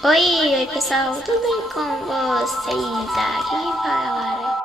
Oi, oi pessoal, tudo bem com vocês? Aqui fala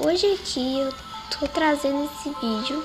Hoje aqui eu tô trazendo esse vídeo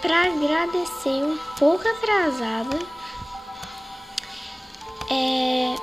para agradecer um pouco atrasada é,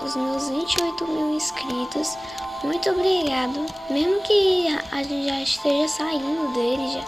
os meus 28 mil inscritos. Muito obrigado, mesmo que a gente já esteja saindo dele, já,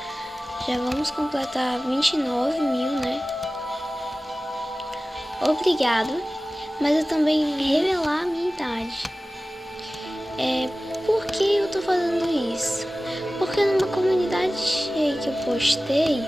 já vamos completar 29 mil, né? Obrigado, mas eu também revelar a minha idade. É, por que eu tô fazendo isso? Porque numa comunidade que eu postei,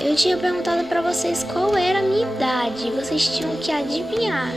eu tinha perguntado para vocês qual era a minha idade, vocês tinham que adivinhar.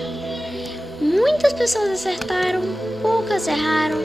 Muitas pessoas acertaram, poucas erraram,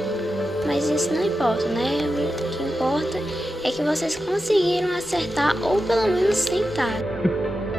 mas isso não importa, né? O que importa é que vocês conseguiram acertar ou pelo menos tentar.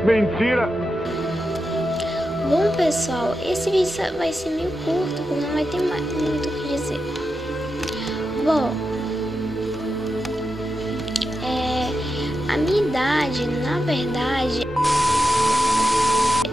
Mentira! Bom pessoal, esse vídeo vai ser meio curto porque não vai ter muito o que dizer. Bom, é, a minha idade, na verdade,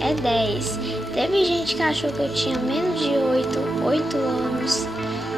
é 10. Teve gente que achou que eu tinha menos de 8, 8 anos.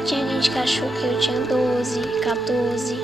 Tinha gente que achou que eu tinha 12, 14.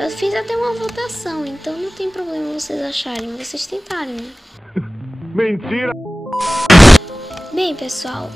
Eu fiz até uma votação, então não tem problema vocês acharem, vocês tentarem, né? Mentira! Bem, pessoal,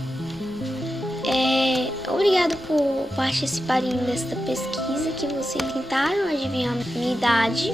é, obrigado por participarem desta pesquisa que vocês tentaram adivinhar minha idade.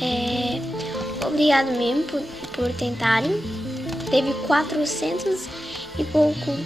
É, obrigado mesmo por, por tentarem. Teve 400 e pouco,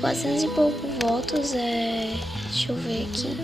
400 e pouco votos. É, deixa eu ver aqui.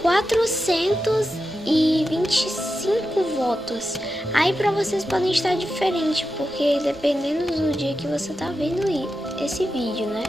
425 votos. Aí para vocês podem estar diferente, porque dependendo do dia que você tá vendo esse vídeo, né?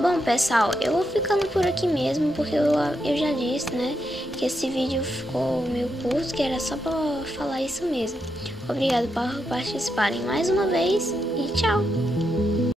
Bom, pessoal, eu vou ficando por aqui mesmo, porque eu, eu já disse, né, que esse vídeo ficou meio curto, que era só para falar isso mesmo. Obrigado por participarem mais uma vez e tchau!